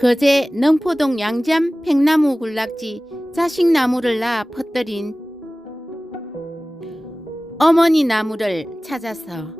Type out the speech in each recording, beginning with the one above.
거제 능포동 양잠 팽나무 군락지 자식나무를 낳아 퍼뜨린 어머니 나무를 찾아서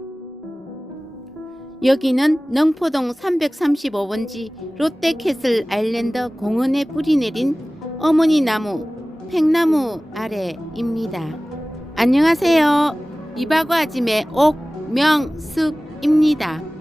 여기는 능포동 335번지 롯데캐슬 아일랜드 공원에 뿌리 내린 어머니 나무 팽나무 아래입니다. 안녕하세요. 이바구 아짐의 옥명숙입니다.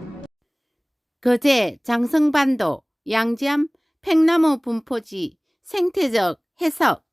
거제 장성반도 양지암 팽나무 분포지 생태적 해석.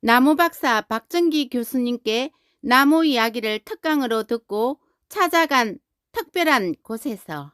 나무 박사 박정기 교수님께 나무 이야기를 특강으로 듣고 찾아간 특별한 곳에서.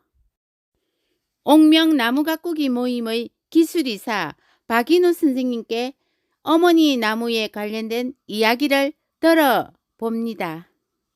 옥명 나무 가꾸기 모임의 기술이사 박인우 선생님께 어머니 나무에 관련된 이야기를 들어봅니다.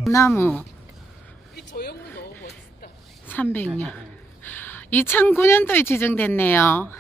나무 이 조형무 너무 멋있다. 300년 2009년도에 지정됐네요.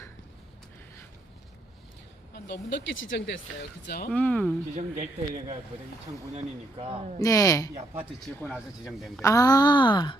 아, 너무 늦게 지정됐어요. 그죠? 음, 지정될 때가 2009년이니까 네. 이 아파트 짓고 나서 지정된 거예요. 아,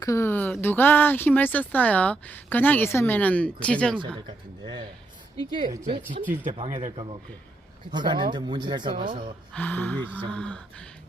그 누가 힘을 썼어요? 그냥 있으면은 그 지정. 될것 같은데 이게 그왜 지을 때 방해될까 뭐 그, 그쵸? 허가 낸데 문제 될까 그쵸? 봐서 아, 그 위에 지정한 거.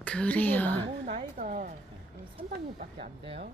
그래요. 나무 나이가 300년밖에 안 돼요.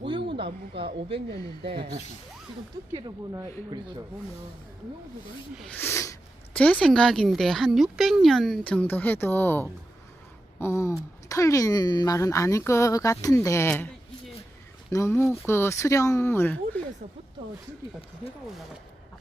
오영우 나무가 500년인데 지금 두께를 보나 이런 그렇죠. 걸 보면 오영우보다 훨씬 더 제 생각인데 한 600년 정도 해도 어, 틀린 말은 아닐 것 같은데 근데 이게 너무 그 수령을 뿌리에서부터 줄기가 두 개가 올라가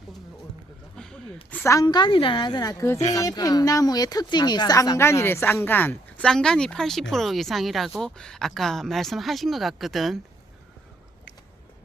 올라오는 거죠. 한 뿌리에 쌍간이라 하잖아. 거제의 쌍간. 팽나무의 특징이 쌍간, 쌍간이래, 쌍간. 쌍간이 80% 이상이라고 아까 말씀하신 것 같거든.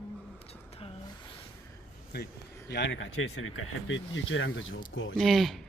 음, 좋다. 그, 이 안에 갇혀 있으니까 햇빛 일조량도 좋고 네.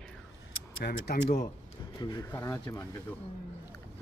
그다음에 땅도 그 깔아놨지만 그래도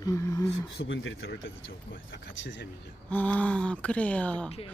음. 수- 수분들이 들어올 때도 좋고 다 갇힌 셈이죠. 아, 그래요. 이렇게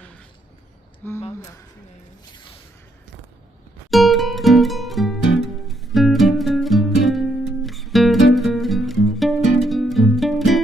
음. 마음이 아프네.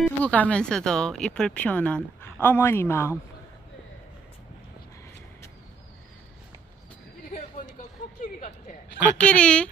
두고 가면서도 잎을 피우는 어머니 마음. 이렇게 보니까 코끼리 같아. 코끼리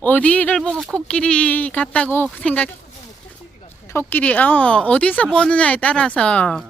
어디를 보고 코끼리 같다고 생각? 코끼리 어 어디서 보느냐에 따라서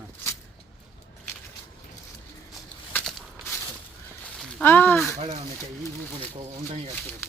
아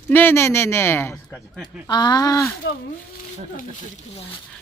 네네네네. 아.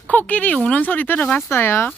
코끼리 우는 소리 들어봤어요?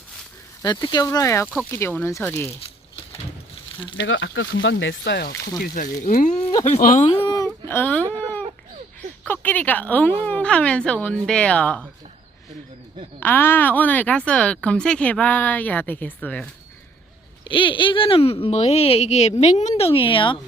어떻게 울어요 코끼리 우는 소리? 내가 아까 금방 냈어요 코끼리 소리. 응. 응, 응. 코끼리가 응 하면서 운대요. 아, 오늘 가서 검색해 봐야 되겠어요. 이, 이거는 뭐예요? 이게 맹문동이에요?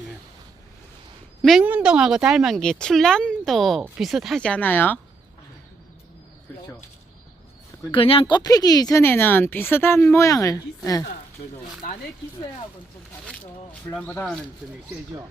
맹문동하고 닮은 게 출란도 비슷하지 않아요? 그렇죠. 그- 그냥 꽃피기 전에는 비슷한 모양을. 예. 그래도 난의 기세하고는 좀 다르죠. 플란보다는 좀 세죠.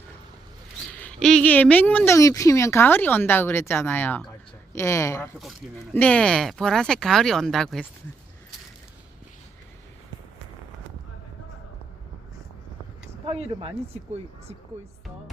이게 맹문동이 피면 가을이 온다고 그랬잖아요. 그렇죠. 예. 보라색 꽃 피면은 네, 보라색 가을이 온다고 했어요. 지팡이를 많이 짚고 짚고 있어.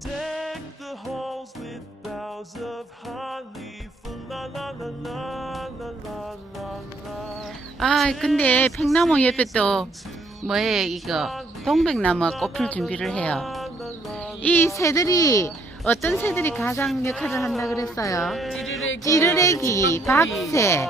Deck the halls with boughs of holly. La la la la la la la la. 아, 근데 팽나무 옆에 또 뭐예요, 이거 동백나무가 꽃필 준비를 해요. 이 새들이 어떤 새들이 가장 역할을 한다 그랬어요? 찌르레기, 찌르레기, 박새.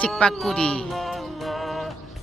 직박구리.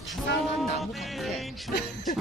이상한 나무 같아. 이게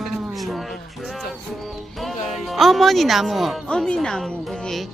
어머니 나무, 어미 나무, 그지?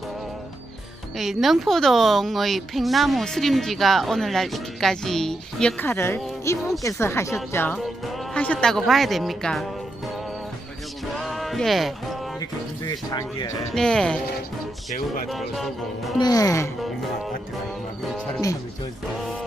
이 능포동의 팽나무 수림지가 오늘날 있기까지 역할을 이분께서 하셨죠. 하셨다고 봐야 됩니까? 네, 이렇게 군중의 장기에 네, 대우가 들어서고 네, 아파트가 막 이렇게 차를 네. 타면 저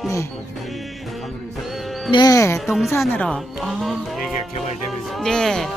네, 주변이 방으로 있었거든요. 네, 동산으로. 어, 얘기가 개발되면서 네.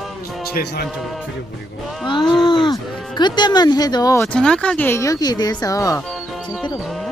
최소한적으로 줄여버리고 아, 그때만 해도 정확하게 여기에 대해서 제대로 몰랐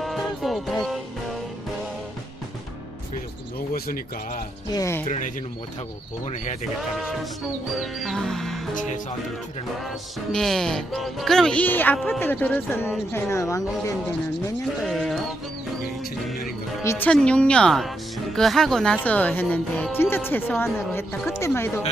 로고스니까 예. 드러내지는 못하고 복원을 해야 되겠다는 생각. 아, 최소한으로 줄여놓고 네. 그럼 이 아파트가 들어선 해는 완공된 데는 몇 년도예요? 이게 2006년인가 2006년 그 하고 나서 했는데 진짜 최소한으로 했다. 그때만 해도 어,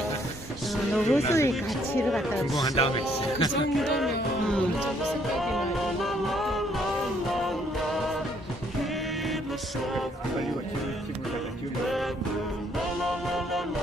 로고스의 가치를 갖다가 준공한 다음에 했어요. 그 정도면 음. 저도 생각이 나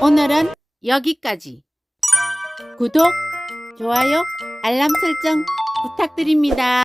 오늘은 여기까지. 구독, 좋아요, 알람 설정 부탁드립니다.